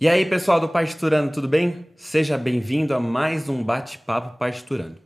E aí, pessoal do Partiturando, tudo bem? Seja bem-vindo a mais um bate-papo Partiturando.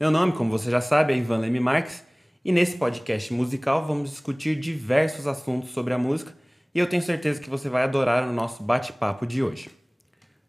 Meu nome, como você já sabe, é Ivan Leme Marques e nesse podcast musical vamos discutir diversos assuntos sobre a música e eu tenho certeza que você vai adorar o nosso bate-papo de hoje.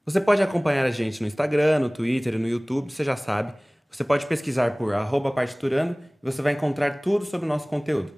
Você pode acompanhar a gente no Instagram, no Twitter no YouTube, você já sabe. Você pode pesquisar por arroba partiturando e você vai encontrar tudo sobre o nosso conteúdo.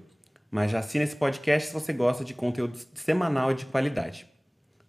Mas já assina esse podcast se você gosta de conteúdo semanal de qualidade.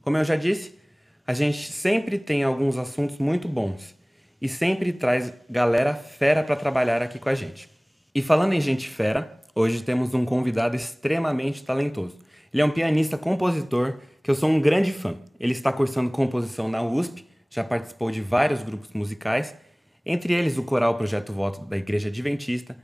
Como eu já disse, a gente sempre tem alguns assuntos muito bons e sempre traz galera fera para trabalhar aqui com a gente. E falando em gente fera, hoje temos um convidado extremamente talentoso. Ele é um pianista compositor que eu sou um grande fã. Ele está cursando composição na USP, já participou de vários grupos musicais, entre eles o coral Projeto Voto da Igreja Adventista,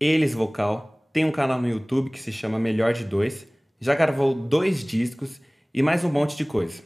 Eles Vocal, tem um canal no YouTube que se chama Melhor de Dois, já gravou dois discos e mais um monte de coisa.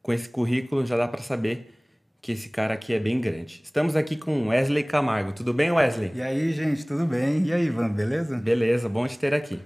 Com esse currículo já dá para saber que esse cara aqui é bem grande. Estamos aqui com Wesley Camargo. Tudo bem, Wesley? E aí, gente, tudo bem? E aí, Ivan, beleza? Beleza, bom te ter aqui.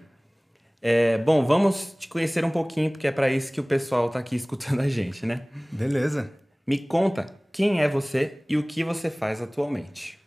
É, bom, vamos te conhecer um pouquinho, porque é para isso que o pessoal está aqui escutando a gente, né? Beleza. Me conta quem é você e o que você faz atualmente.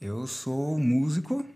Eu sou músico,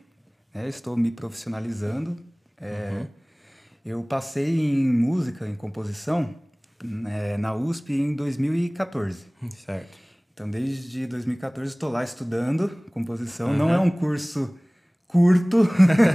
né? estou me profissionalizando. É, uhum. Eu passei em música, em composição, é, na USP em 2014. Certo. Então, desde 2014 estou lá estudando composição. Uhum. Não é um curso curto,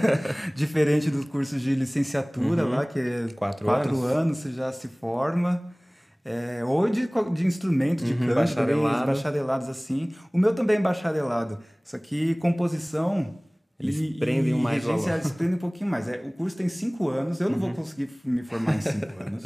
diferente dos cursos de licenciatura uhum. lá, que é quatro, quatro anos. anos você já se forma. É, ou de, de instrumento, de uhum, canto, bacharelado. bacharelados assim. O meu também é bacharelado. Só que composição eles e, prendem e mais regência, eles prendem um pouquinho mais. É, o curso tem cinco anos, eu não vou uhum. conseguir me formar em cinco anos.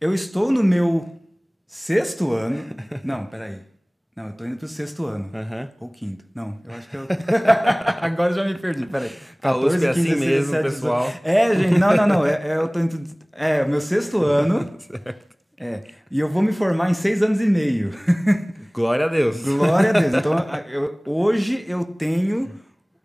Eu estou no meu sexto ano. Não, peraí. Não, eu estou indo para o sexto ano. Uhum. Ou quinto. Não, eu acho que eu. Agora já me perdi, peraí. 14, a USP é assim 15, mesmo, 17, pessoal. É, gente, não, não, não. É, é, eu tô indo. É, o meu sexto ano. certo. É. E eu vou me formar em seis anos e meio. Glória a Deus. Glória a Deus. Então, eu, hoje eu tenho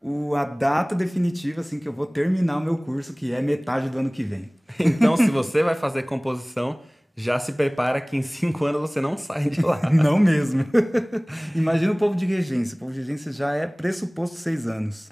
o, a data definitiva, assim, que eu vou terminar o meu curso, que é metade do ano que vem. Então, se você vai fazer composição, já se prepara que em cinco anos você não sai de lá. não mesmo. Imagina o povo de regência. O povo de regência já é pressuposto seis anos.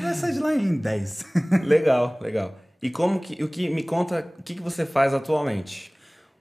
vai sair de lá em dez. legal, legal. E como que, o que me conta, o que, que você faz atualmente?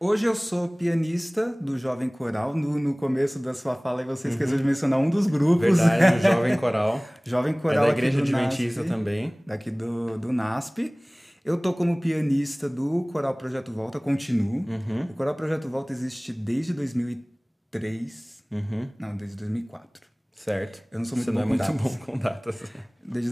Hoje eu sou pianista do Jovem Coral. No, no começo da sua fala você esqueceu uhum. de mencionar um dos grupos. Verdade, o Jovem Coral. Jovem Coral. É da Igreja Adventista NASP, também. Daqui do, do NASP. Eu tô como pianista do Coral Projeto Volta, continuo. Uhum. O Coral Projeto Volta existe desde 2003. Uhum. Não, desde 2004. Certo. Eu não sou muito Você bom não é com muito datas. bom com datas. Desde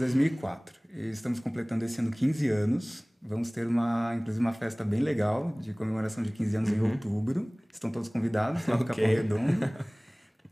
2004. E estamos completando esse ano 15 anos. Vamos ter uma, inclusive, uma festa bem legal de comemoração de 15 anos uhum. em outubro. Estão todos convidados lá no okay. Capão Redondo.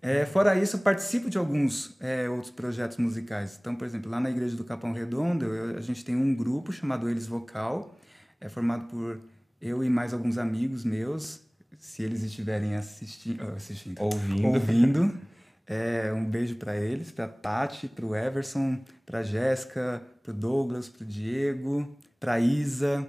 É, fora isso, participo de alguns é, outros projetos musicais. Então, por exemplo, lá na Igreja do Capão Redondo, eu, a gente tem um grupo chamado Eles Vocal, é formado por eu e mais alguns amigos meus, se eles estiverem assisti assistindo, ouvindo. ouvindo é, um beijo para eles, para Tati, para o Everson, para Jéssica, para o Douglas, para o Diego, para Isa.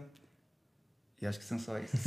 E acho que são só esses.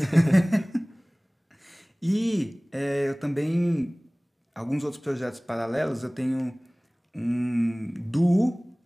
e é, eu também, alguns outros projetos paralelos, eu tenho um duo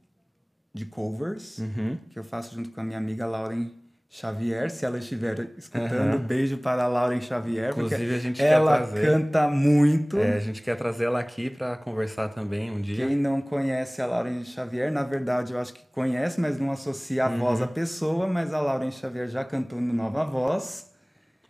de covers uhum. que eu faço junto com a minha amiga Lauren Xavier, se ela estiver escutando, uhum. beijo para a Lauren Xavier, Inclusive, a gente ela quer trazer, canta muito. É, a gente quer trazer ela aqui para conversar também um dia. Quem não conhece a Lauren Xavier, na verdade eu acho que conhece, mas não associa a uhum. voz à pessoa, mas a Lauren Xavier já cantou no Nova Voz.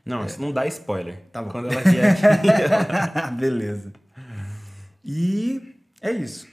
Não, é. isso não dá spoiler. Tá bom. Quando ela vier aqui. ela... Beleza. E é isso.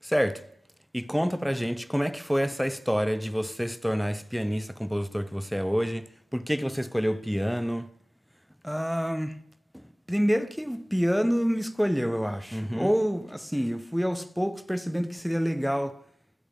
Certo. E conta pra gente como é que foi essa história de você se tornar esse pianista, compositor que você é hoje. Por que, que você escolheu o piano? Ah, primeiro que o piano me escolheu, eu acho. Uhum. Ou, assim, eu fui aos poucos percebendo que seria legal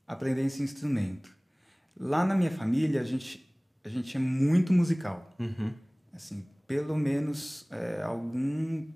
aprender esse instrumento. Lá na minha família, a gente, a gente é muito musical. Uhum. Assim, pelo menos é, algum,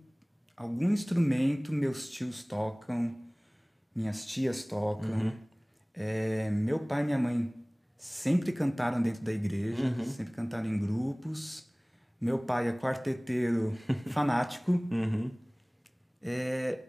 algum instrumento meus tios tocam minhas tias tocam. Uhum. É, meu pai e minha mãe sempre cantaram dentro da igreja, Uhum. sempre cantaram em grupos. Meu pai é quarteteiro fanático. Uhum. É,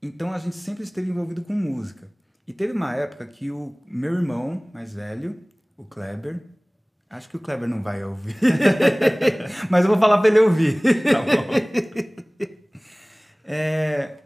então a gente sempre esteve envolvido com música. E teve uma época que o meu irmão mais velho, o Kleber, acho que o Kleber não vai ouvir, mas eu vou falar para ele ouvir. Tá bom. é,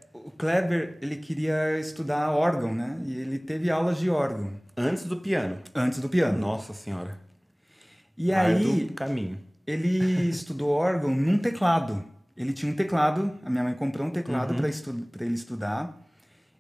Kleber, ele queria estudar órgão, né? E ele teve aulas de órgão. Antes do piano? Antes do piano. Nossa Senhora. E aí... caminho. Ele estudou órgão num teclado. Ele tinha um teclado, a minha mãe comprou um teclado uhum. para estu ele estudar.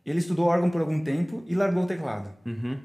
Ele estudou órgão por algum tempo e largou o teclado. Uhum.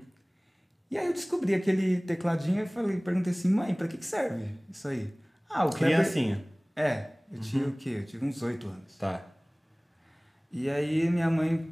E aí eu descobri aquele tecladinho e falei, perguntei assim, mãe, para que, que serve isso aí? Ah, o Kleber... Criancinha. É, eu uhum. tinha o quê? Eu tive uns oito anos. Tá. E aí minha mãe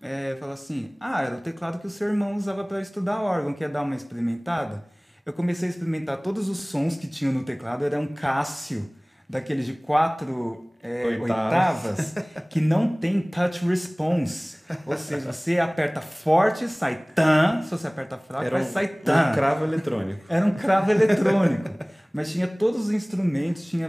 é, falou assim, ah, era o teclado que o seu irmão usava para estudar órgão, quer dar uma experimentada? Eu comecei a experimentar todos os sons que tinham no teclado, era um Cássio, daqueles de quatro é, oitavas, que não tem touch response. Ou seja, você aperta forte, sai tan, se você aperta fraco, Era um, sai tan. um cravo eletrônico. Era um cravo eletrônico. Mas tinha todos os instrumentos, tinha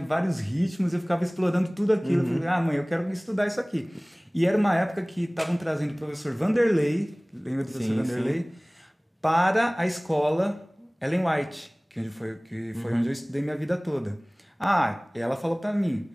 vários ritmos, eu ficava explorando tudo aquilo. Uhum. Falei, ah, mãe, eu quero estudar isso aqui. E era uma época que estavam trazendo o professor Vanderlei, lembra do sim, professor Vanderlei? Sim. Para a escola Ellen White, que foi, que foi uhum. onde eu estudei minha vida toda. Ah, ela falou para mim,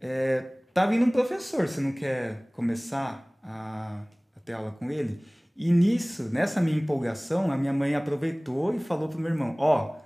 é, tá vindo um professor, você não quer começar a, a ter aula com ele? E nisso, nessa minha empolgação, a minha mãe aproveitou e falou pro meu irmão, ó,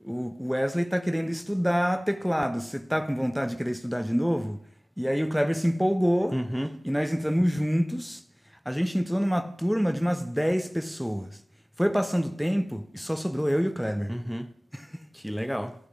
oh, o Wesley tá querendo estudar teclado, você tá com vontade de querer estudar de novo? E aí o Kleber se empolgou uhum. e nós entramos juntos. A gente entrou numa turma de umas 10 pessoas. Foi passando o tempo e só sobrou eu e o Kleber. Uhum. Que legal.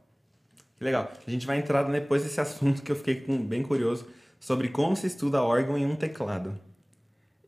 Que legal. A gente vai entrar depois desse assunto que eu fiquei bem curioso sobre como se estuda órgão em um teclado.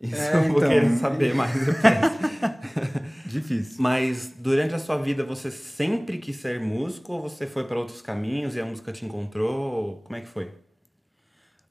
Isso é, eu vou então... querer saber mais depois. Difícil. Mas durante a sua vida você sempre quis ser músico ou você foi para outros caminhos e a música te encontrou? Como é que foi?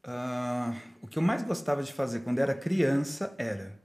Uh, o que eu mais gostava de fazer quando era criança era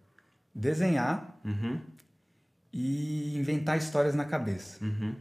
desenhar uhum e inventar histórias na cabeça. Uhum.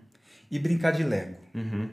E brincar de Lego. Uhum.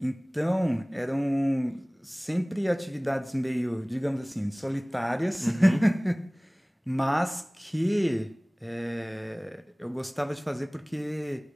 Então, eram sempre atividades meio, digamos assim, solitárias, uhum. mas que é, eu gostava de fazer porque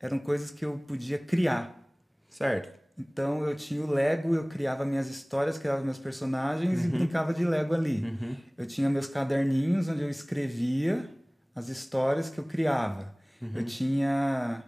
eram coisas que eu podia criar. Certo. Então eu tinha o Lego, eu criava minhas histórias, criava meus personagens uhum. e brincava de Lego ali. Uhum. Eu tinha meus caderninhos onde eu escrevia as histórias que eu criava. Uhum. Eu tinha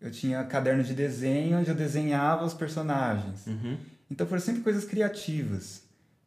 eu tinha caderno de desenho onde eu desenhava os personagens. Uhum. Então foram sempre coisas criativas.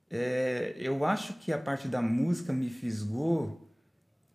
É, eu acho que a parte da música me fisgou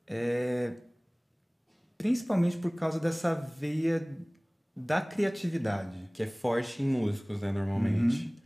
é, principalmente por causa dessa veia da criatividade. Que é forte em músicos, né, normalmente. Uhum.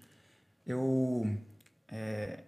Eu, é,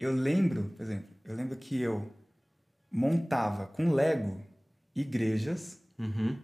eu lembro, por exemplo, eu lembro que eu montava com Lego igrejas uhum.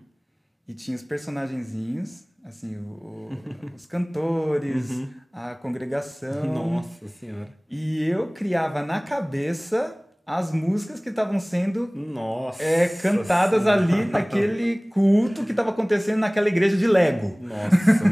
e tinha os personagenzinhos, assim, o, o, os cantores, uhum. a congregação. Nossa Senhora. E eu criava na cabeça as músicas que estavam sendo Nossa é, cantadas senhora. ali naquele culto que estava acontecendo naquela igreja de Lego. Nossa,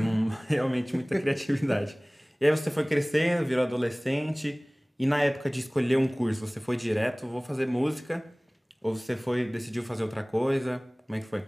realmente muita criatividade. E aí você foi crescendo, virou adolescente, e na época de escolher um curso, você foi direto, vou fazer música? Ou você foi decidiu fazer outra coisa? Como é que foi?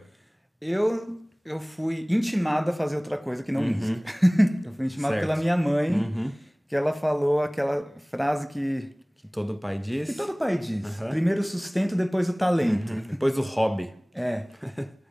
Eu eu fui intimado a fazer outra coisa que não uhum. música. eu fui intimado certo. pela minha mãe, uhum. que ela falou aquela frase que que todo pai diz. Que todo pai diz. Uhum. Primeiro o sustento, depois o talento. Uhum. Depois o hobby. É.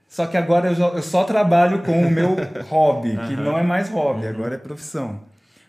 Só que agora eu, só trabalho com o meu hobby, que não é mais hobby, uhum. agora é profissão.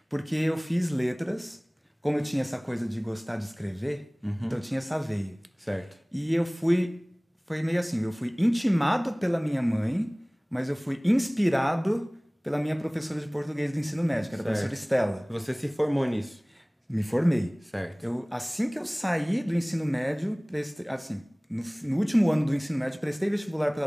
Porque eu fiz letras como eu tinha essa coisa de gostar de escrever, uhum. então eu tinha essa veia. Certo. E eu fui, foi meio assim, eu fui intimado pela minha mãe, mas eu fui inspirado pela minha professora de português do ensino médio, que era a professora Estela. Você se formou nisso? Me formei. Certo. Eu, assim que eu saí do ensino médio, prestei, assim, no, no último ano do ensino médio, prestei vestibular para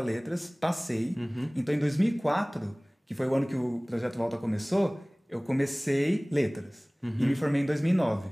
letras, passei. Uhum. Então, em 2004, que foi o ano que o Projeto Volta começou, eu comecei letras uhum. e me formei em 2009.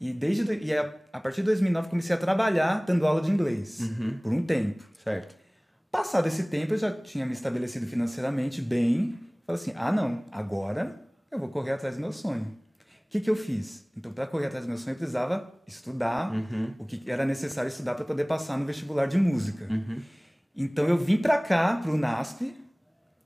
E, desde, e a, a partir de 2009 comecei a trabalhar dando aula de inglês uhum. por um tempo. Certo. Passado esse tempo, eu já tinha me estabelecido financeiramente bem. Falei assim: ah, não, agora eu vou correr atrás do meu sonho. O que, que eu fiz? Então, para correr atrás do meu sonho, eu precisava estudar Uhum. o que era necessário estudar para poder passar no vestibular de música. Uhum. Então, eu vim para cá, para o NASP.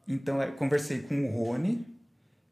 Então, eu conversei com o Rony,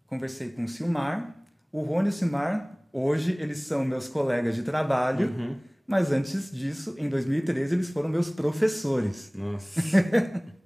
conversei com o Silmar. O Rony e o Silmar, hoje, eles são meus colegas de trabalho. Uhum. Mas antes disso, em 2013, eles foram meus professores. Nossa.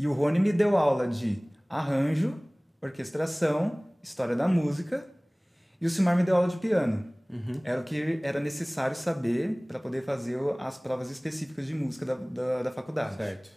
E o Rony me deu aula de arranjo, orquestração, história da música. E o Silmar me deu aula de piano. Uhum. Era o que era necessário saber para poder fazer as provas específicas de música da, da, da faculdade. Certo.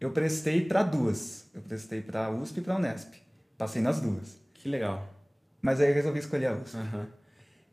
Eu prestei para duas. Eu prestei para a USP e para a Unesp. Passei nas duas. Que legal. Mas aí eu resolvi escolher a USP. Aham.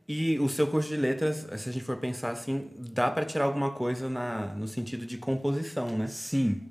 E o seu curso de letras, se a gente for pensar assim, dá para tirar alguma coisa na, no sentido de composição, né? Sim.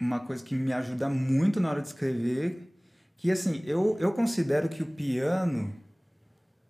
Uma coisa que me ajuda muito na hora de escrever, que assim, eu, eu considero que o piano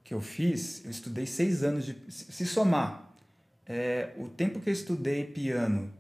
que eu fiz, eu estudei seis anos de... Se somar é, o tempo que eu estudei piano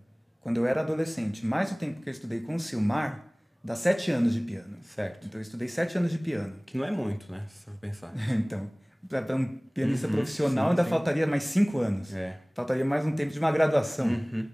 quando eu era adolescente, mais o tempo que eu estudei com o Silmar, dá sete anos de piano. Certo. Então eu estudei sete anos de piano. Que não é muito, né? Se for pensar. Então, para um pianista Uhum, profissional sim, ainda sim. faltaria mais cinco anos. É. Faltaria mais um tempo de uma graduação. Uhum.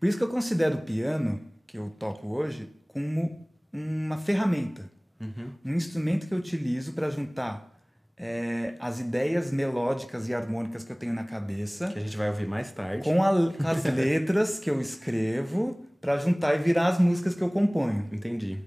Por isso que eu considero o piano, que eu toco hoje, como uma ferramenta, Uhum. um instrumento que eu utilizo para juntar é, as ideias melódicas e harmônicas que eu tenho na cabeça Que a gente vai ouvir mais tarde. com, a- com as letras que eu escrevo para juntar e virar as músicas que eu componho. Entendi.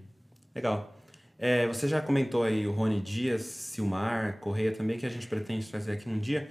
Legal. É, você já comentou aí o Rony Dias, Silmar, Correia também, que a gente pretende fazer aqui um dia.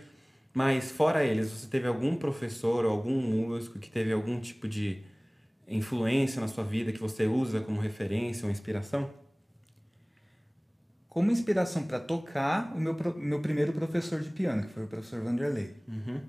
Mas fora eles, você teve algum professor ou algum músico que teve algum tipo de influência na sua vida que você usa como referência ou inspiração? Como inspiração para tocar, o meu, meu primeiro professor de piano, que foi o professor Vanderlei. Uhum.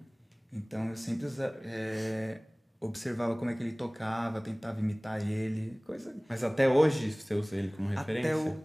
Então eu sempre é, observava como é que ele tocava, tentava imitar ele, coisa Mas até hoje você usa ele como referência? Até eu,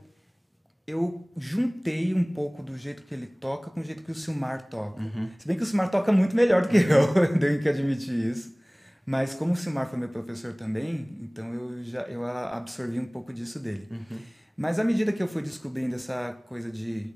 eu juntei um pouco do jeito que ele toca com o jeito que o Silmar toca. Uhum. Se bem que o Silmar toca muito melhor do que eu, eu tenho que admitir isso. Mas como o Silmar foi meu professor também, então eu já eu absorvi um pouco disso dele. Uhum. Mas à medida que eu fui descobrindo essa coisa de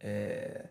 é,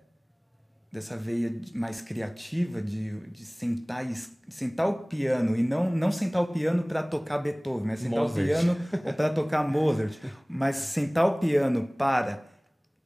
dessa veia mais criativa de, de sentar sentar o piano e não não sentar o piano para tocar Beethoven, mas sentar Mozart. o piano para tocar Mozart, mas sentar o piano para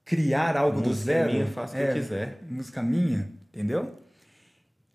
criar algo do Música zero, minha, faça o que é, quiser. música minha, entendeu?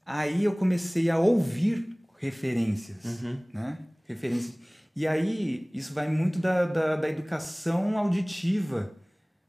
Aí eu comecei a ouvir referências, Uhum. né? Referências. E aí isso vai muito da, da, da educação auditiva,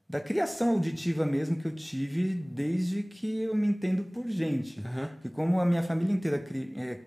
da criação auditiva mesmo que eu tive desde que eu me entendo por gente. Aham. E como a minha família inteira cri- é,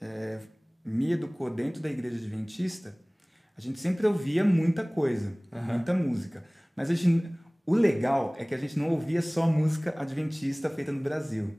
é, me educou dentro da igreja adventista, a gente sempre ouvia muita coisa, Aham. muita música. Mas a gente, o legal é que a gente não ouvia só música adventista feita no Brasil.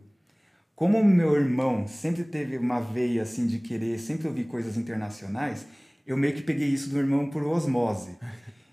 Como o meu irmão sempre teve uma veia assim de querer sempre ouvir coisas internacionais, eu meio que peguei isso do irmão por osmose.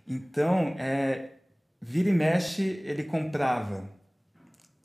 Então, é, vira e mexe, ele comprava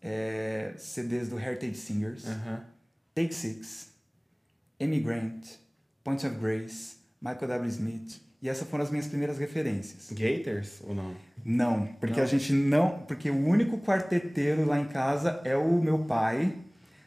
é, CDs do Heritage Singers. Take Six, Amy Grant, Point of Grace, Michael W. Smith. E essas foram as minhas primeiras referências. Gators ou não? Não, porque Não? a gente não. Porque o único quarteteiro lá em casa é o meu pai.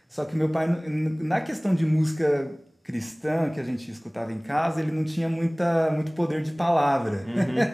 Só que meu pai, na questão de música cristã que a gente escutava em casa, ele não tinha muita, muito poder de palavra.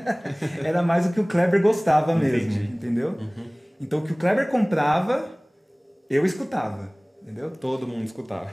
Era mais o que o Kleber gostava mesmo, Entendi. entendeu? Uhum. Então o que o Kleber comprava, eu escutava, entendeu? Todo mundo escutava.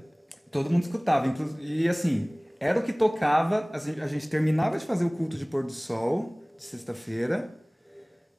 Todo mundo escutava. E assim, era o que tocava. A gente, terminava de fazer o culto de pôr do sol, de sexta-feira.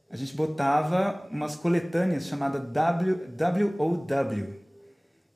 A gente botava umas coletâneas chamadas WOW.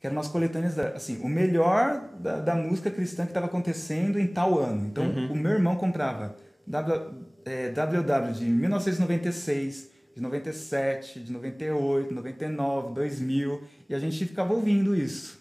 Que eram umas coletâneas, da, assim, o melhor da, da música cristã que estava acontecendo em tal ano. Então, Uhum. o meu irmão comprava w, é, WW de 1996, de 97, de 98, 99, 2000. E a gente ficava ouvindo isso.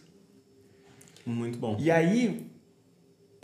Muito bom. E aí,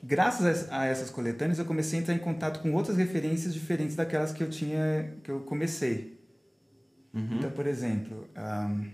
graças a essas coletâneas, eu comecei a entrar em contato com outras referências diferentes daquelas que eu tinha, que eu comecei. Uhum. Então, por exemplo, ahn,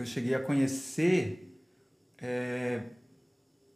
eu cheguei a conhecer é,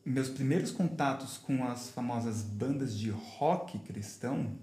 meus primeiros contatos com as famosas bandas de rock cristão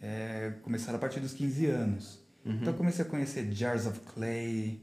é, começaram a partir dos 15 anos. Uhum. Então eu comecei a conhecer Jars of Clay,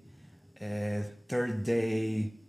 é, Third Day,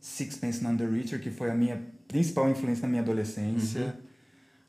Sixpence None the Richer, que foi a minha principal influência na minha adolescência. Uhum.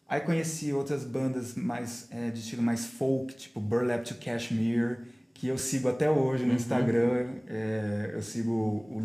Aí conheci outras bandas mais é, de estilo mais folk, tipo Burlap to Cashmere, que eu sigo até hoje no uhum. Instagram. É, eu sigo o,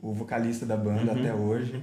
o vocalista da banda uhum. até hoje. Uhum.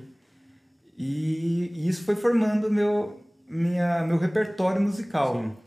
E, e, isso foi formando meu, minha, meu repertório musical. Sim.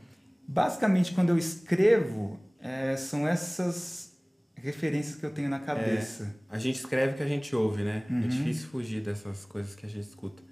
Basicamente, quando eu escrevo, é, são essas referências que eu tenho na cabeça. É, a gente escreve o que a gente ouve, né? É uhum. É difícil fugir dessas coisas que a gente escuta.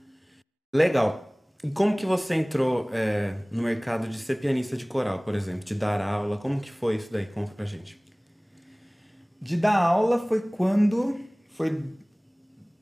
Legal. E como que você entrou é, no mercado de ser pianista de coral, por exemplo? De dar aula? Como que foi isso daí? Conta pra gente. De dar aula foi quando... Foi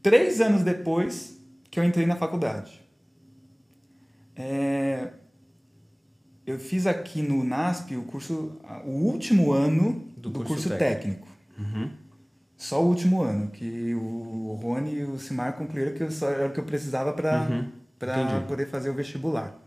três anos depois que eu entrei na faculdade. É, eu fiz aqui no NASP o curso, o último ano do, do curso, curso, técnico. técnico. Uhum. Só o último ano, que o Rony e o Simar concluíram que eu só era o que eu precisava para uhum. Poder fazer o vestibular.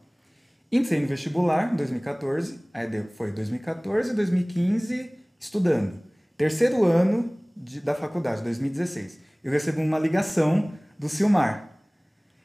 Entrei no vestibular em 2014, aí deu, foi 2014, 2015 estudando. Terceiro ano de, da faculdade, 2016. Eu recebo uma ligação do Silmar.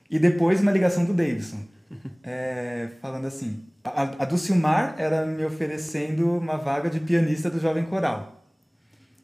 E depois uma ligação do Davidson. É, falando assim, a, a do Silmar era me oferecendo uma vaga de pianista do Jovem Coral.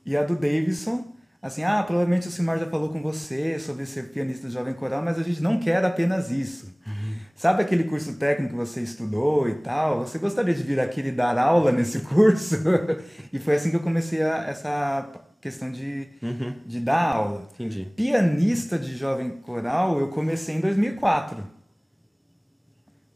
E a do Davidson, assim, ah, provavelmente o Silmar já falou com você sobre ser pianista do Jovem Coral, mas a gente não quer apenas isso. Uhum. Sabe aquele curso técnico que você estudou e tal? Você gostaria de vir aqui e dar aula nesse curso? e foi assim que eu comecei a, essa questão de, uhum. de dar aula. Entendi. Pianista de jovem coral eu comecei em 2004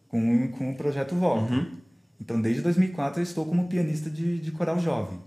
com, com o projeto Volta. Uhum. Então, desde 2004 eu estou como pianista de, de coral jovem.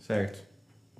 Certo.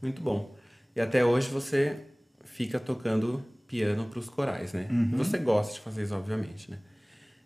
Muito bom. E até hoje você fica tocando piano para os corais, né? Uhum. Você gosta de fazer isso, obviamente, né?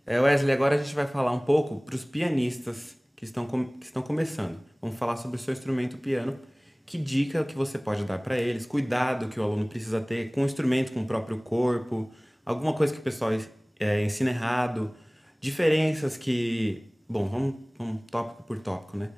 É, Wesley, agora a gente vai falar um pouco para os pianistas que estão, que estão começando. Vamos falar sobre o seu instrumento piano. Que dica que você pode dar para eles? Cuidado que o aluno precisa ter com o instrumento, com o próprio corpo? Alguma coisa que o pessoal é, ensina errado? Diferenças que. Bom, vamos, vamos tópico por tópico, né?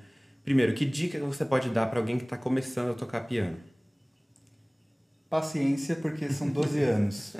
Primeiro, que dica você pode dar para alguém que está começando a tocar piano? Paciência, porque são 12 anos.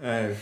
é.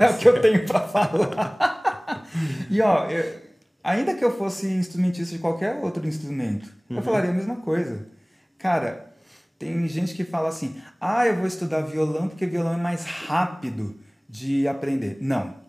é o que eu tenho para falar. e ó, eu, ainda que eu fosse instrumentista de qualquer outro instrumento, uhum. eu falaria a mesma coisa. Cara, tem gente que fala assim: ah, eu vou estudar violão porque violão é mais rápido de aprender. Não.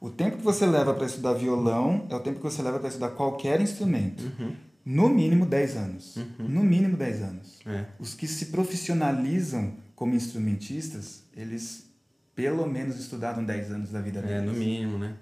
O tempo que você leva para estudar violão é o tempo que você leva para estudar qualquer instrumento. Uhum. No mínimo 10 anos. Uhum. No mínimo 10 anos. É. Os que se profissionalizam como instrumentistas, eles pelo menos estudaram 10 anos da vida deles. É, no mínimo, né?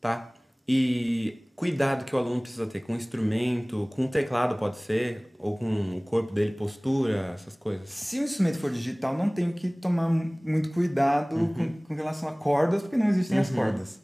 Tá. E cuidado que o aluno precisa ter com o instrumento, com o teclado pode ser, ou com o corpo dele, postura, essas coisas? Se o instrumento for digital, não tenho que tomar muito cuidado uhum. com, com, relação a cordas, porque não existem uhum. as cordas.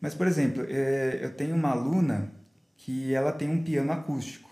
Mas, por exemplo, é, eu tenho uma aluna que ela tem um piano acústico,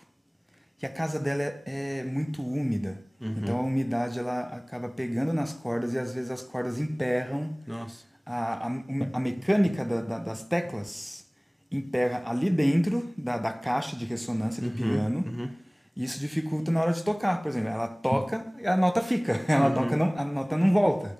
que a casa dela é, é muito úmida. Uhum. Então a umidade ela acaba pegando nas cordas e às vezes as cordas emperram. Nossa. A, a, a mecânica da, da, das teclas emperra ali dentro da, da caixa de ressonância do uhum, piano. Uhum. E isso dificulta na hora de tocar. Por exemplo, ela toca e a nota fica. Ela uhum. toca não, a nota não volta.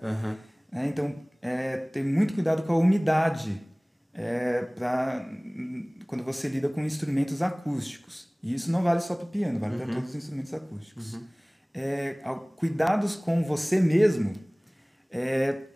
É, então, é, tem muito cuidado com a umidade é, pra, quando você lida com instrumentos acústicos. E isso não vale só para o piano, vale para uhum. todos os instrumentos acústicos. Uhum. É, cuidados com você mesmo. É,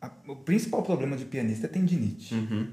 a, o principal problema de pianista é tendinite. Uhum.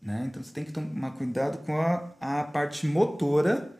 Né? Então você tem que tomar cuidado com a, a parte motora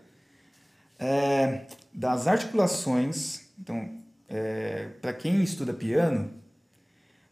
é, das articulações. Então, é, para quem estuda piano,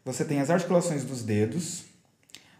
você tem as articulações dos dedos,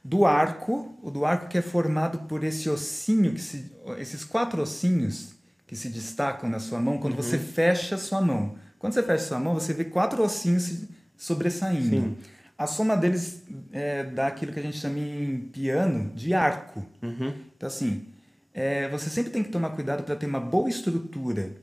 do arco, o do arco que é formado por esse ossinho, que se, esses quatro ossinhos que se destacam na sua mão quando uhum. você fecha a sua mão. Quando você fecha a sua mão, você vê quatro ossinhos sobressaindo. Sim. A soma deles é, dá aquilo que a gente chama em piano de arco. Uhum. Então, assim, é, você sempre tem que tomar cuidado para ter uma boa estrutura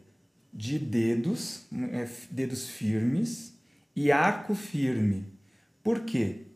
de dedos, é, dedos firmes e arco firme. Por quê?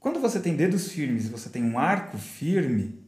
Quando você tem dedos firmes você tem um arco firme,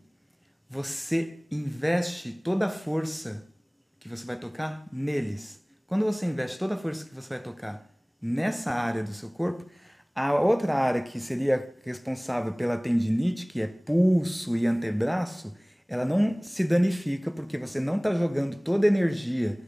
você investe toda a força que você vai tocar neles. Quando você investe toda a força que você vai tocar nessa área do seu corpo, a outra área que seria responsável pela tendinite, que é pulso e antebraço, ela não se danifica porque você não está jogando toda a energia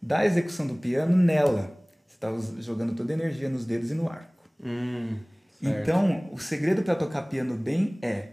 da execução do piano nela. Você está jogando toda a energia nos dedos e no arco. Hum, então, o segredo para tocar piano bem é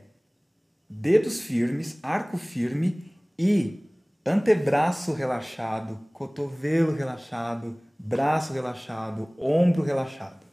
dedos firmes, arco firme e antebraço relaxado, cotovelo relaxado, braço relaxado, ombro relaxado.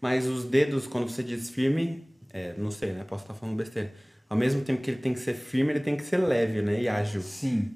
Mas os dedos, quando você diz firme, é, não sei, né? Posso estar falando besteira. Ao mesmo tempo que ele tem que ser firme, ele tem que ser leve, né? E ágil. Sim.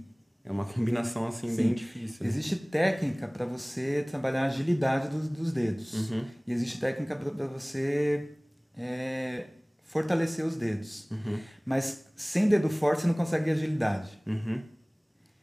É uma combinação assim Sim. bem difícil. Né? Existe técnica para você trabalhar a agilidade dos, dos dedos. Uhum. E existe técnica para você é, fortalecer os dedos. Uhum. Mas sem dedo forte você não consegue agilidade. Uhum.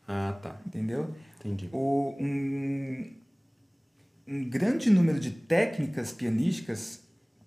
Ah, tá. Entendeu? Entendi. O, um, um grande número de técnicas pianísticas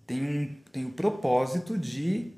tem, um, tem o propósito de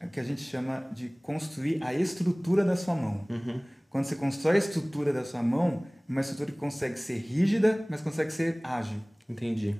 o que a gente chama de construir a estrutura da sua mão. Uhum. Quando você constrói a estrutura da sua mão, é uma estrutura que consegue ser rígida, mas consegue ser ágil. Entendi.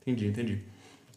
Entendi, entendi.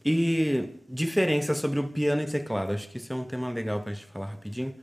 E diferença sobre o piano e teclado. Acho que isso é um tema legal para a gente falar rapidinho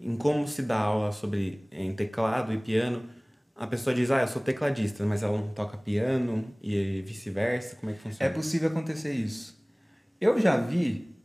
em como se dá aula sobre em teclado e piano, a pessoa diz, ah, eu sou tecladista, mas ela não toca piano e vice-versa, como é que funciona? É possível acontecer isso. Eu já vi,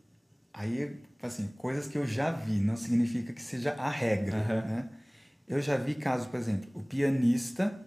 aí, assim, coisas que eu já vi, não significa que seja a regra, uhum. né? Eu já vi casos, por exemplo, o pianista,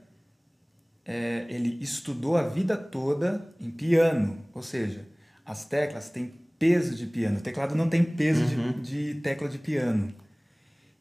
é, ele estudou a vida toda em piano, ou seja, as teclas têm peso de piano, o teclado não tem peso uhum. de, de tecla de piano.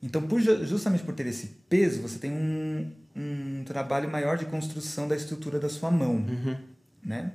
Então, por, justamente por ter esse peso, você tem um, um trabalho maior de construção da estrutura da sua mão, uhum. né?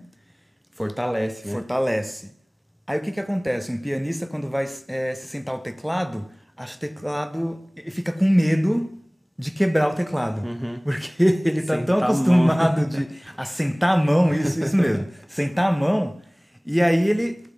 Fortalece, né? Fortalece. Aí o que, que acontece? Um pianista, quando vai é, se sentar ao teclado, acha o teclado... Fica com medo de quebrar o teclado. Uhum. Porque ele está tão acostumado a de a sentar a mão, isso, isso mesmo. sentar a mão. E aí ele...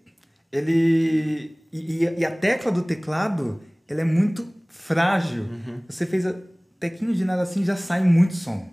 ele e, e a tecla do teclado, ela é muito frágil. Uhum. Você fez a tequinho de nada assim já sai muito som.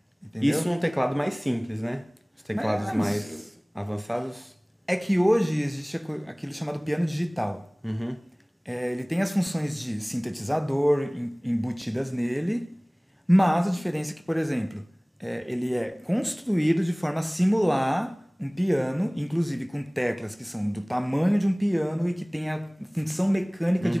Entendeu? Isso num teclado mais simples, né? Os teclados Mas, mais avançados. É que hoje existe aquilo chamado piano digital. Uhum. É, ele tem as funções de sintetizador embutidas nele, mas a diferença é que, por exemplo, é, ele é construído de forma a simular um piano, inclusive com teclas que são do tamanho de um piano e que tem a função mecânica uhum. de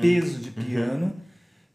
peso de uhum. piano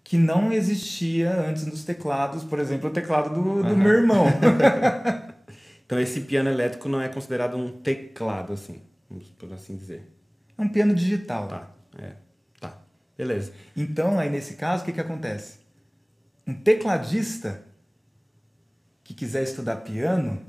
que não existia antes nos teclados, por exemplo, o teclado do, do meu irmão. então esse piano elétrico não é considerado um teclado, assim, por assim dizer. É um piano digital. Tá, é. Beleza. Então, aí nesse caso, o que, que acontece? Um tecladista que quiser estudar piano,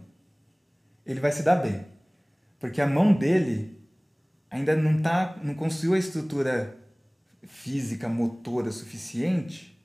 ele vai se dar bem. Porque a mão dele ainda não, tá, não construiu a estrutura física motora suficiente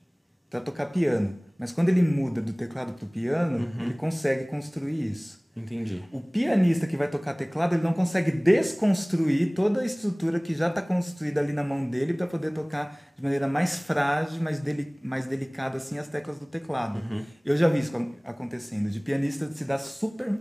para tocar piano. Mas quando ele muda do teclado para o piano, uhum. ele consegue construir isso. Entendi. O pianista que vai tocar teclado, ele não consegue desconstruir toda a estrutura que já está construída ali na mão dele para poder tocar de maneira mais frágil, mais, deli mais delicada assim as teclas do teclado. Uhum. Eu já vi isso acontecendo. De pianista se dá super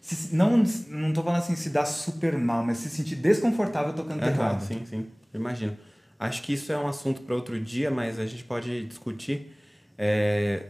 se, não não tô falando assim se dá super mal, mas se sentir desconfortável tocando uhum, teclado. Sim, sim, eu imagino. Acho que isso é um assunto para outro dia, mas a gente pode discutir é,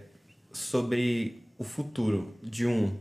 sobre o futuro de um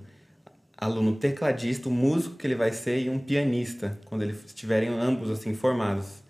aluno tecladista, o músico que ele vai ser e um pianista, quando eles estiverem ambos assim formados.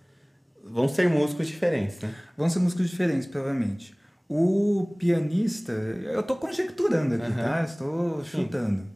Vão ser músicos diferentes, né? Vão ser músicos diferentes, provavelmente. O pianista, eu estou conjecturando aqui, uhum. tá? Estou chutando. Sim.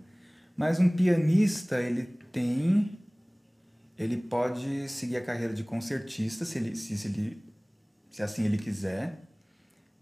Mas um pianista, ele tem ele pode seguir a carreira de concertista, se, ele, se, se, ele, se assim ele quiser.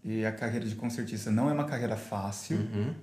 E a carreira de concertista não é uma carreira fácil, uhum.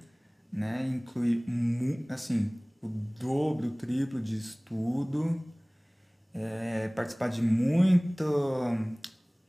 Né? Inclui, assim, o dobro, o triplo de estudo, é, participar de muito,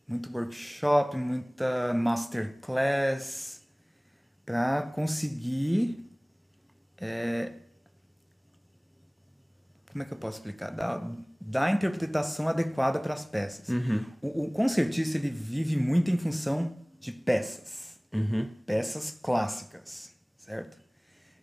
muito workshop, muita masterclass, para conseguir é, como é que eu posso explicar? Da, da interpretação adequada para as peças. Uhum. O, o, concertista ele vive muito em função de peças. Uhum. Peças clássicas, certo?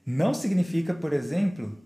Não significa, por exemplo,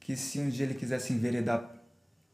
que se um dia ele quisesse enveredar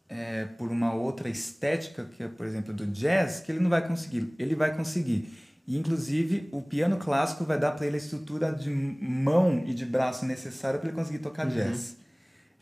é, por uma outra estética, que é, por exemplo, do jazz, que ele não vai conseguir. Ele vai conseguir. E, inclusive, o piano clássico vai dar para ele a estrutura de mão e de braço necessária para ele conseguir tocar uhum. jazz.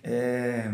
É...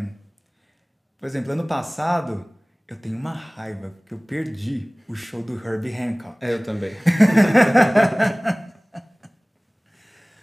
Por exemplo, ano passado, eu tenho uma raiva, porque eu perdi o show do Herbie Hancock. É, eu também.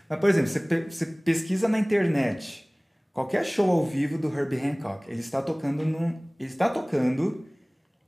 Mas, por exemplo, você, você pesquisa na internet qualquer show ao vivo do Herbie Hancock, ele está tocando no, ele está tocando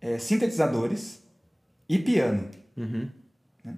é, sintetizadores e piano. Uhum. Né?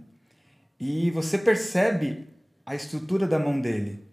E você percebe a estrutura da mão dele,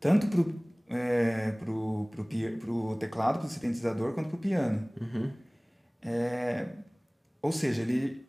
tanto pro é, pro, pro, pro teclado, pro sintetizador, quanto pro piano. Uhum. É, ou seja, ele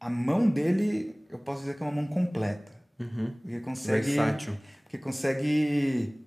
a mão dele, eu posso dizer que é uma mão completa. Uhum. Porque consegue Versátil. Porque consegue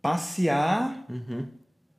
passear uhum.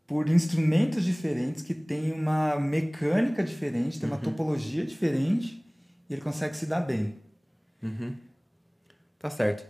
por instrumentos diferentes que tem uma mecânica diferente, tem uma uhum. topologia diferente e ele consegue se dar bem. Uhum. Tá certo.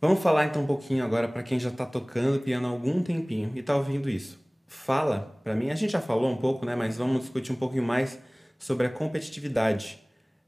Vamos falar então um pouquinho agora para quem já está tocando piano há algum tempinho e está ouvindo isso. Fala, para mim, a gente já falou um pouco, né, mas vamos discutir um pouquinho mais sobre a competitividade.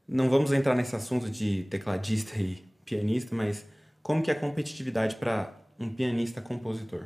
Não vamos entrar nesse assunto de tecladista e pianista, mas como que é a competitividade para um pianista compositor?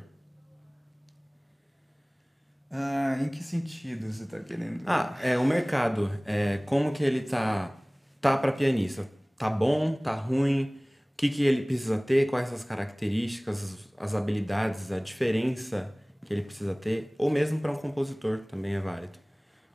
Ah, em que sentido você está querendo? Ah, é o mercado. É, como que ele tá tá para pianista? Tá bom? Tá ruim? que, que ele precisa ter, quais as características, as habilidades, a diferença que ele precisa ter, ou mesmo para um compositor também é válido.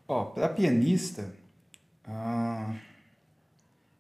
Ó, para pianista, ah,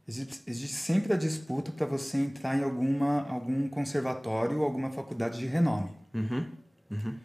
existe, sempre a disputa para você entrar em alguma, algum conservatório ou alguma faculdade de renome. Uhum, uhum.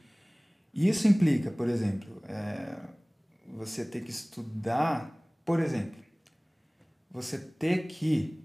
Isso implica, por exemplo, é, você ter que estudar, por exemplo, você ter que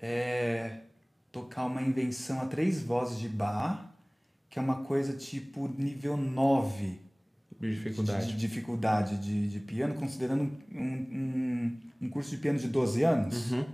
é, tocar uma invenção a três vozes de bar, que é uma coisa tipo nível 9 de dificuldade de, de dificuldade de, de, piano, considerando um, um, um, curso de piano de 12 anos. Uhum.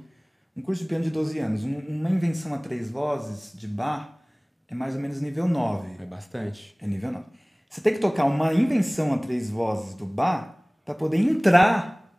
Um curso de piano de 12 anos. Um, uma invenção a três vozes de bar é mais ou menos nível 9. É bastante. É nível 9. Você tem que tocar uma invenção a três vozes do bar para poder entrar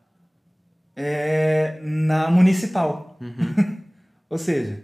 é, na municipal. Uhum. Ou seja,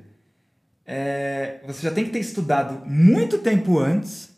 é, você já tem que ter estudado muito tempo antes,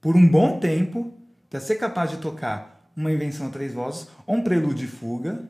por um bom tempo, para ser capaz de tocar uma invenção a três vozes, ou um prelúdio e fuga,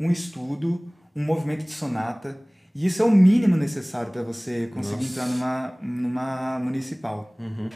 um estudo, um movimento de sonata. E isso é o mínimo necessário para você conseguir Nossa. entrar numa, numa municipal. Uhum.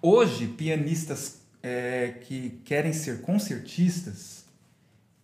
Hoje, pianistas é, que querem ser concertistas,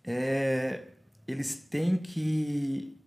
é, eles têm que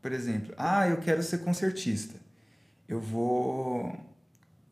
por exemplo, ah, eu quero ser concertista. Eu vou.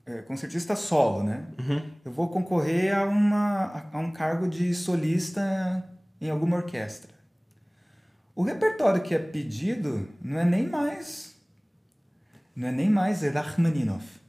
É, concertista solo, né? Uhum. Eu vou concorrer a, uma, a um cargo de solista em alguma orquestra. O repertório que é pedido não é nem mais. Não é nem mais Rachmaninoff.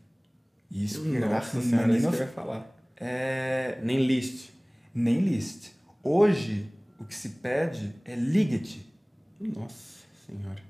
Isso que Rachmaninoff. vai falar. É... Nem Liszt. Nem Liszt. Hoje, o que se pede é Ligeti. Nossa Senhora.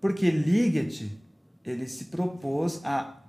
Porque Ligeti ele se propôs a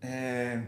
é,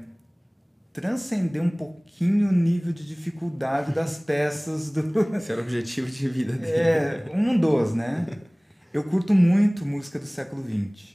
transcender um pouquinho o nível de dificuldade das peças do. Esse era o objetivo de vida dele. É, um dos, né? Eu curto muito música do século XX.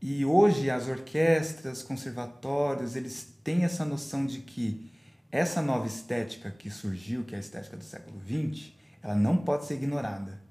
E hoje as orquestras, conservatórios, eles têm essa noção de que essa nova estética que surgiu, que é a estética do século XX, ela não pode ser ignorada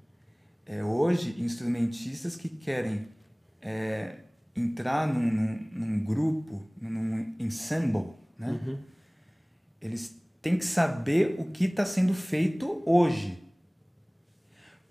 é, hoje instrumentistas que querem é, entrar num, num, num, grupo, num ensemble, né? Uhum. eles têm que saber o que está sendo feito hoje.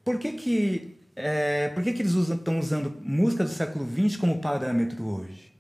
Por que, que, é, por que, que eles estão usando música do século XX como parâmetro hoje?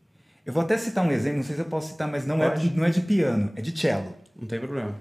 Eu vou até citar um exemplo, não sei se eu posso citar, mas não, é, não é de piano, é de cello. Não tem problema.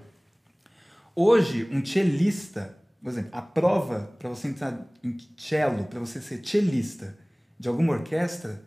Hoje, um cellista por exemplo, a prova para você entrar em cello, para você ser cellista de alguma orquestra,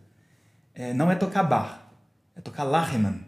é, não é tocar bar. é tocar Lachmann.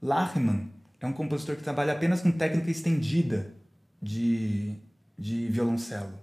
Lachmann é um compositor que trabalha apenas com técnica estendida de, de violoncelo.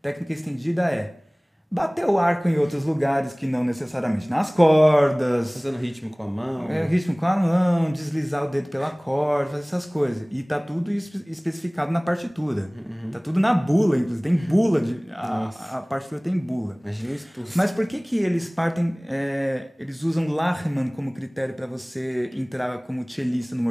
Técnica estendida é bater o arco em outros lugares que não necessariamente nas cordas. Fazendo ritmo com a mão. É, ritmo com a mão, deslizar o dedo pela corda, fazer essas coisas. E tá tudo especificado na partitura. Uhum. Tá tudo na bula, inclusive. Tem bula. De, a, a, partitura tem bula. Imagina Mas por que que eles partem... É, eles usam Lachmann como critério para você entrar como cellista numa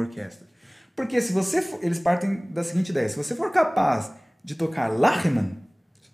orquestra? Porque se você... For, eles partem da seguinte ideia. Se você for capaz de tocar Lachmann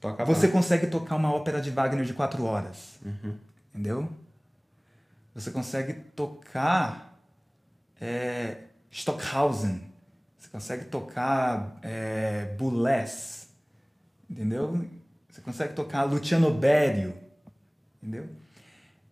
Toca você consegue tocar uma ópera de Wagner de quatro horas. Uhum. Entendeu? Você consegue tocar é, Stockhausen. Você consegue tocar é, Boulez. Entendeu? Você consegue tocar Luciano Berio. Entendeu?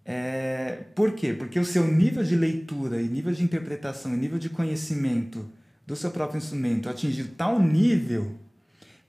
É, por quê? Porque o seu nível de leitura e nível de interpretação e nível de conhecimento do seu próprio instrumento atingiu tal nível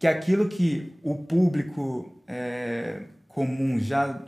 que aquilo que o público é, comum já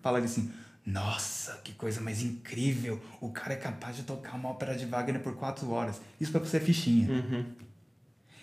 fala assim, nossa, que coisa mais incrível, o cara é capaz de tocar uma ópera de Wagner por quatro horas. Isso para você é fichinha. Uhum.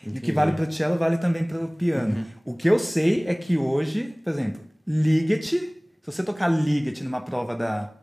E o que vale para o cello vale também para o piano. Uhum. O que eu sei é que hoje, por exemplo, Ligeti, se você tocar Ligeti numa prova da,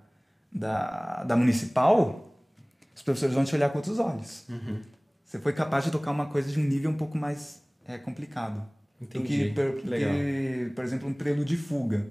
da, da municipal, os professores vão te olhar com outros olhos. Uhum. Você foi capaz de tocar uma coisa de um nível um pouco mais é complicado. Entendi. Do que, por, que, por exemplo, um prelúdio de fuga.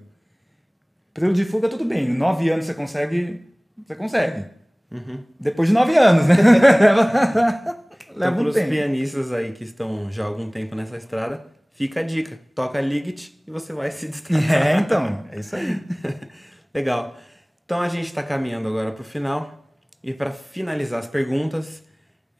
Prelúdio de fuga, tudo bem. Em nove anos você consegue. Você consegue. Uhum. Depois de nove anos, né? Leva então, um tempo. pianistas aí que estão já há algum tempo nessa estrada, fica a dica. Toca Ligit e você vai se destacar. É, então. É isso aí. Legal. Então a gente está caminhando agora para o final. E para finalizar as perguntas,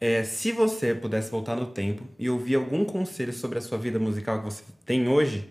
é, se você pudesse voltar no tempo e ouvir algum conselho sobre a sua vida musical que você tem hoje,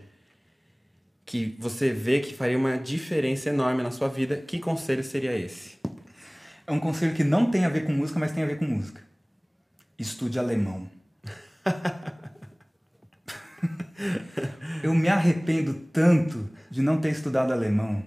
que você vê que faria uma diferença enorme na sua vida, que conselho seria esse? É um conselho que não tem a ver com música, mas tem a ver com música. Estude alemão. eu me arrependo tanto de não ter estudado alemão,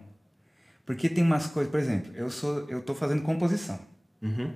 porque tem umas coisas, por exemplo, eu sou, eu estou fazendo composição. Uhum.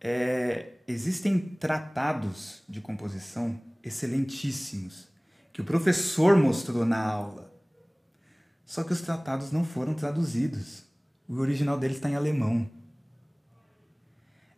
É, existem tratados de composição excelentíssimos que o professor mostrou na aula. Só que os tratados não foram traduzidos. O original deles está em alemão.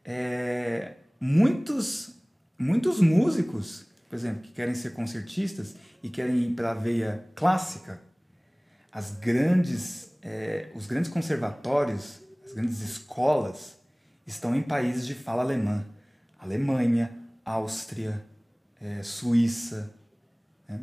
É, muitos, muitos músicos, por exemplo, que querem ser concertistas e querem ir para a veia clássica, as grandes, é, os grandes conservatórios, as grandes escolas estão em países de fala alemã. Alemanha, Áustria, é, Suíça. Né?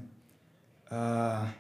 Ah,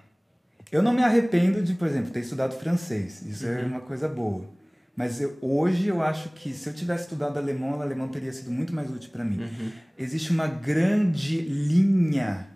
eu não me arrependo de, por exemplo, ter estudado francês. Isso é uhum. é uma coisa boa. Mas eu, hoje eu acho que se eu tivesse estudado alemão, o alemão teria sido muito mais útil para mim. Uhum. Existe uma grande linha,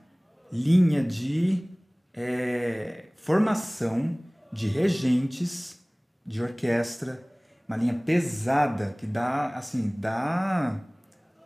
linha de é, formação de regentes de orquestra, uma linha pesada que dá, assim, dá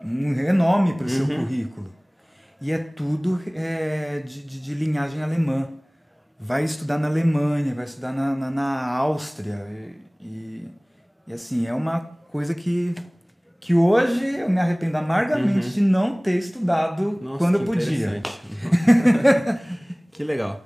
um renome para o seu uhum. currículo. E é tudo é, de, de, de, linhagem alemã. Vai estudar na Alemanha, vai estudar na, na, na Áustria. E, e, e, assim, é uma coisa que, que hoje eu me arrependo amargamente uhum. de não ter estudado Nossa, quando eu podia. que legal.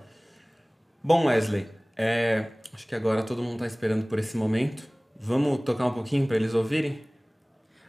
Bom, Wesley, é, acho que agora todo mundo está esperando por esse momento. Vamos tocar um pouquinho para eles ouvirem?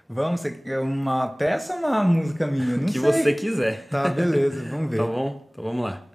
Vamos, é uma peça ou uma música minha? Não que sei. você quiser. Tá, beleza, vamos ver. tá bom? Então vamos lá.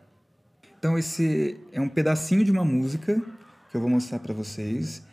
Então esse é um pedacinho de uma música que eu vou mostrar para vocês.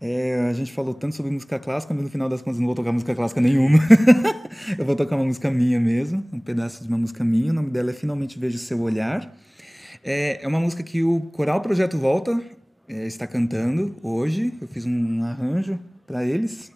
É, a gente falou tanto sobre música clássica, mas no final das contas não vou tocar música clássica nenhuma. eu vou tocar uma música minha mesmo, um pedaço de uma música minha. O nome dela é Finalmente Vejo Seu Olhar. É, é uma música que o Coral Projeto Volta é, está cantando hoje. Eu fiz um arranjo para eles,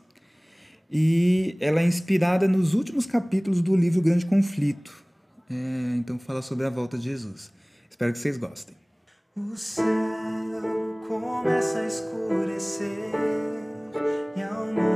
e ela é inspirada nos últimos capítulos do livro Grande Conflito. É, então fala sobre a volta de Jesus. Espero que vocês gostem. O céu começa a escurecer e ao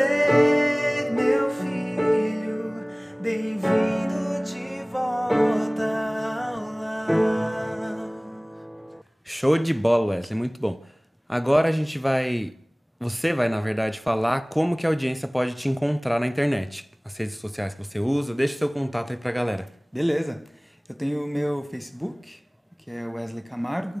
bola, Wesley, muito bom. Agora a gente vai. Você vai, na verdade, falar como que a audiência pode te encontrar na internet. As redes sociais que você usa, deixa o seu contato aí pra galera. Beleza. Eu tenho o meu Facebook, que é Wesley Camargo.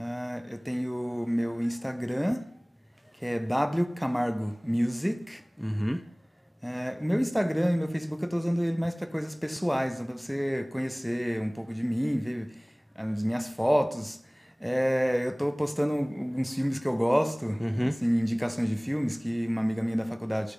Ah, eu tenho o meu Instagram, que é W Camargo Music. Uhum. É, o meu Instagram e meu Facebook eu estou usando ele mais para coisas pessoais, então para você conhecer um pouco de mim, ver as minhas fotos. É, eu estou postando alguns filmes que eu gosto, assim, indicações de filmes que uma amiga minha da faculdade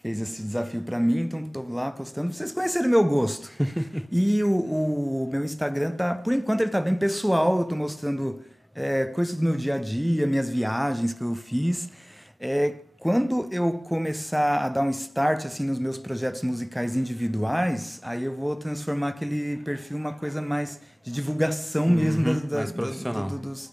fez esse desafio para mim, então estou lá postando pra vocês conhecerem o meu gosto. e o, o meu Instagram tá, por enquanto ele tá bem pessoal, eu estou mostrando é, coisas do meu dia a dia, minhas viagens que eu fiz. É, quando eu começar a dar um start assim nos meus projetos musicais individuais, aí eu vou transformar aquele perfil uma coisa mais de divulgação mesmo das, das, Uhum. profissional. do- do- dos-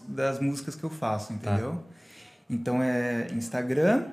das músicas que eu faço, entendeu? Então é Instagram,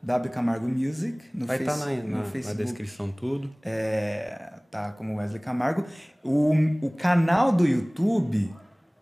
W Camargo Music, no, Vai estar face- na, na, na Facebook descrição tudo. é, tá como Wesley Camargo. O, o canal do YouTube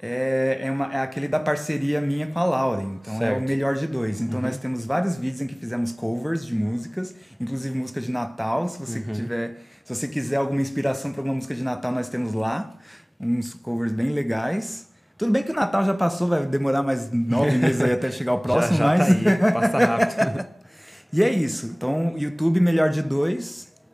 é, é, uma, é aquele da parceria minha com a Lauren. Então é Certo. Uhum. o melhor de dois. Então nós temos vários vídeos em que fizemos covers de músicas, inclusive música de Natal. Se você Uhum. tiver, se você quiser alguma inspiração para alguma música de Natal, nós temos lá uns covers bem legais. Tudo bem que o Natal já passou, vai demorar mais nove meses aí até chegar o próximo, já, já mas tá aí, passa rápido. e é isso. Então YouTube melhor de dois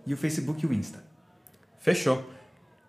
e o Facebook e o Insta. Fechou.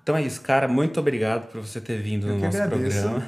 Então é isso, cara. Muito obrigado por você ter vindo Eu no nosso agradeço. programa.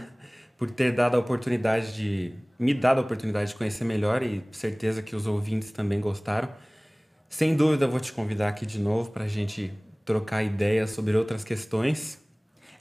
Por ter dado a oportunidade de. me dado a oportunidade de conhecer melhor e certeza que os ouvintes também gostaram. Sem dúvida, vou te convidar aqui de novo para a gente trocar ideias sobre outras questões.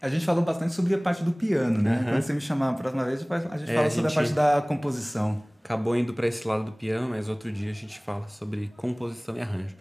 A gente falou bastante sobre a parte do piano, né? Aham. Quando você me chamar a próxima vez, a gente É, fala a sobre a gente- parte da composição. Acabou indo para esse lado do piano, mas outro dia a gente fala sobre composição e arranjo.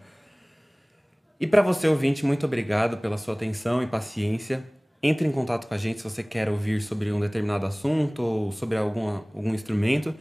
E para você ouvinte, muito obrigado pela sua atenção e paciência. Entre em contato com a gente se você quer ouvir sobre um determinado assunto ou sobre alguma, algum instrumento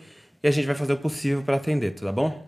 e a gente vai fazer o possível para atender, tá bom?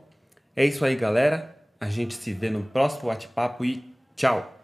É isso aí, galera. A gente se vê no próximo bate-papo e tchau!